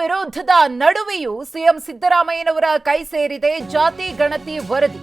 ವಿರೋಧದ ನಡುವೆಯೂ ಸಿಎಂ ಸಿದ್ದರಾಮಯ್ಯನವರ ಕೈ ಸೇರಿದೆ ಜಾತಿ ಗಣತಿ ವರದಿ.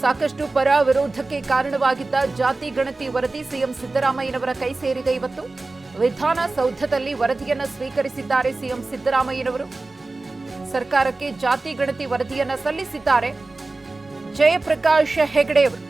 ಸಾಕಷ್ಟು ಪರ ವಿರೋಧಕ್ಕೆ ಕಾರಣವಾಗಿದ್ದ ಜಾತಿ ಗಣತಿ ವರದಿ ಸಿಎಂ ಸಿದ್ದರಾಮಯ್ಯನವರ ಕೈ ಸೇರಿದೆ ಇವತ್ತು. ವಿಧಾನಸೌಧದಲ್ಲಿ ವರದಿಯನ್ನು ಸ್ವೀಕರಿಸಿದ್ದಾರೆ ಸಿಎಂ ಸಿದ್ದರಾಮಯ್ಯನವರು. ಸರ್ಕಾರಕ್ಕೆ ಜಾತಿ ಗಣತಿ ವರದಿಯನ್ನು ಸಲ್ಲಿಸಿದ್ದಾರೆ ಜಯಪ್ರಕಾಶ್ ಹೆಗಡೆಯವರು.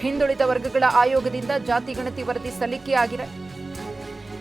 ಹಿಂದುಳಿದ ವರ್ಗಗಳ ಆಯೋಗದಿಂದ ಜಾತಿ ಗಣತಿ ವರದಿ ಸಲ್ಲಿಕೆಯಾಗಿದೆ.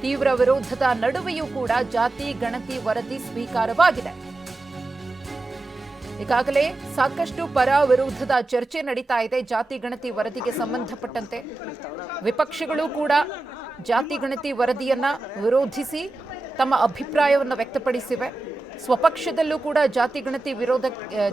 ತೀವ್ರ ವಿರೋಧದ ನಡುವೆಯೂ ಕೂಡ ಜಾತಿ, ಗಣತಿ, ವರದಿ ಸ್ವೀಕಾರವಾಗಿದೆ. ಈಗಾಗಲೇ ಸಾಕಷ್ಟು ಪರ ವಿರೋಧದ ಚರ್ಚೆ ನಡೀತಾ ಇದೆ. ಜಾತಿ, ಗಣತಿ, ವರದಿಗೆ ಸಂಬಂಧಪಟ್ಟಂತೆ ವಿಪಕ್ಷಗಳು ಕೂಡ ಜಾತಿ, ಗಣತಿ, ವರದಿಯನ್ನ ವಿರೋಧಿಸಿ ತಮ್ಮ ಅಭಿಪ್ರಾಯವನ್ನು ವ್ಯಕ್ತಪಡಿಸಿವೆ. ಸ್ವಪಕ್ಷದಲ್ಲೂ ಕೂಡ ಜಾತಿ ಗಣತಿ ವಿರೋಧ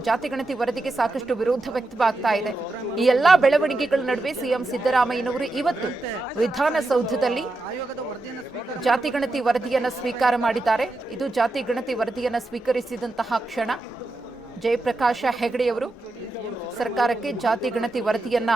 ಜಾತಿ ಗಣತಿ ವರದಿಗೆ ಸಾಕಷ್ಟು ವಿರೋಧ ವ್ಯಕ್ತವಾಗ್ತಾ ಇದೆ. ಈ ಎಲ್ಲ ಬೆಳವಣಿಗೆಗಳ ನಡುವೆ ಸಿಎಂ ಸಿದ್ದರಾಮಯ್ಯನವರು ಇವತ್ತು ವಿಧಾನಸೌಧದಲ್ಲಿ ಜಾತಿ ಗಣತಿ ವರದಿಯನ್ನ ಸ್ವೀಕಾರ ಮಾಡಿದ್ದಾರೆ. ಇದು ಜಾತಿ ಗಣತಿ ವರದಿಯನ್ನ ಸ್ವೀಕರಿಸಿದಂತಹ ಕ್ಷಣ. ಜಯಪ್ರಕಾಶ ಹೆಗಡೆಯವರು ಸರ್ಕಾರಕ್ಕೆ ಜಾತಿ ಗಣತಿ ವರದಿಯನ್ನ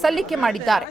ಸಲ್ಲಿಕೆ ಮಾಡಿದ್ದಾರೆ.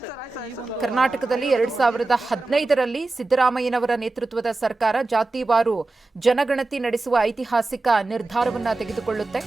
ಕರ್ನಾಟಕದಲ್ಲಿ ಎರಡ್ ಸಾವಿರದ ಹದಿನೈದರಲ್ಲಿ ಸಿದ್ದರಾಮಯ್ಯನವರ ನೇತೃತ್ವದ ಸರ್ಕಾರ ಜಾತಿವಾರು ಜನಗಣತಿ ನಡೆಸುವ ಐತಿಹಾಸಿಕ ನಿರ್ಧಾರವನ್ನು ತೆಗೆದುಕೊಳ್ಳುತ್ತೆ.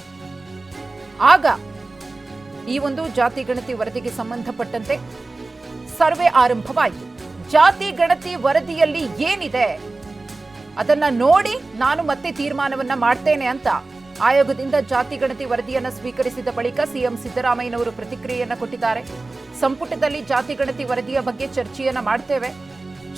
ಆಗ ಈ ಒಂದು ಜಾತಿ ಗಣತಿ ವರದಿಗೆ ಸಂಬಂಧಪಟ್ಟಂತೆ ಸರ್ವೆ ಆರಂಭವಾಯಿತು. ಜಾತಿ ಗಣತಿ ವರದಿಯಲ್ಲಿ ಏನಿದೆ? ಅದನ್ನ ನೋಡಿ ನಾನು ಮತ್ತೆ ತೀರ್ಮಾನವನ್ನ ಮಾಡ್ತೇನೆ ಅಂತ ಆಯೋಗದಿಂದ ಜಾತಿ ಗಣತಿ ವರದಿಯನ್ನು ಸ್ವೀಕರಿಸಿದ ಬಳಿಕ ಸಿಎಂ ಸಿದ್ದರಾಮಯ್ಯನವರು ಪ್ರತಿಕ್ರಿಯೆಯನ್ನು ಕೊಟ್ಟಿದ್ದಾರೆ. ಸಂಪುಟದಲ್ಲಿ ಜಾತಿ ಗಣತಿ ವರದಿಯ ಬಗ್ಗೆ ಚರ್ಚೆಯನ್ನು ಮಾಡ್ತೇವೆ.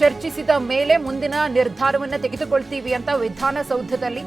ಚರ್ಚಿಸಿದ ಮೇಲೆ ಮುಂದಿನ ನಿರ್ಧಾರವನ್ನು ತೆಗೆದುಕೊಳ್ತೀವಿ ಅಂತ ವಿಧಾನಸೌಧದಲ್ಲಿ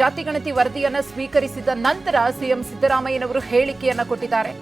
ಜಾತಿ ಗಣತಿ ವರದಿಯನ್ನು ಸ್ವೀಕರಿಸಿದ ನಂತರ ಸಿಎಂ ಸಿದ್ದರಾಮಯ್ಯನವರು ಹೇಳಿಕೆಯನ್ನು ಕೊಟ್ಟಿದ್ದಾರೆ.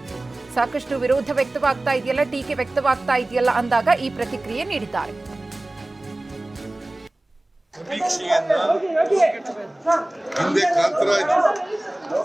ಸಾಕಷ್ಟು ವಿರೋಧ ವ್ಯಕ್ತವಾಗ್ತಾ ಇದೆಯಲ್ಲ, ಟೀಕೆ ವ್ಯಕ್ತವಾಗ್ತಾ ಇದೆಯಲ್ಲ ಅಂದಾಗ ಈ ಪ್ರತಿಕ್ರಿಯೆ ನೀಡಿದ್ದಾರೆ. ಸಮೀಕ್ಷೆಯನ್ನ ಹಿಂದೆ ಕಾಂತರಾಜ್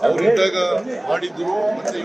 ಅವರಿದ್ದಾಗ ಮಾಡಿದ್ರು ಮತ್ತೆ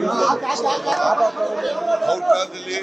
ಅವ್ರ ಕಾಲದಲ್ಲಿ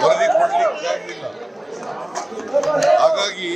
ವರದಿ ಕೊಡ್ಲಿಕ್ಕೆ ಆಗಲಿಲ್ಲ. ಹಾಗಾಗಿ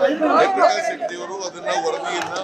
ಜಯಪ್ರಕಾಶ್ ಶೆಟ್ಟಿಯವರು ಅದನ್ನ ವರದಿಯನ್ನ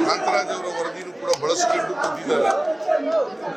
ಕಾಂತರಾಜ್ ಅವರ ವರದಿನೂ ಕೂಡ ಬಳಸಿಕೊಂಡು ಕೊಟ್ಟಿದ್ದಾರೆ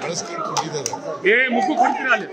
ಬಳಸ್ಕೊಂಡು ಕೊಟ್ಟಿದ್ದಾರೆ. ಅಲ್ಲಿ?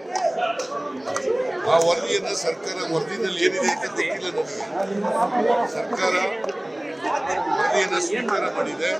ಆ ವರದಿಯನ್ನ ಸರ್ಕಾರ ವರದಿನಲ್ಲಿ ಏನಿದೆ ಅಂತ ಗೊತ್ತಿಲ್ಲ ನಮಗೆ. ಸರ್ಕಾರ ವರದಿಯನ್ನ ಸ್ವೀಕಾರ ಮಾಡಿದೆ.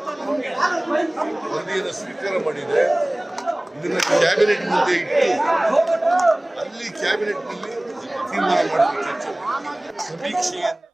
ವರದಿಯನ್ನ ಸ್ವೀಕಾರ ಮಾಡಿದೆ. ಇದನ್ನ ಕ್ಯಾಬಿನೆಟ್ ಮುಂದೆ ಇಟ್ಟು ಅಲ್ಲಿ ಕ್ಯಾಬಿನೆಟ್ನಲ್ಲಿ ತೀರ್ಮಾನ ಮಾಡಬೇಕು ಚರ್ಚೆ ಸಮೀಕ್ಷೆಯನ್ನು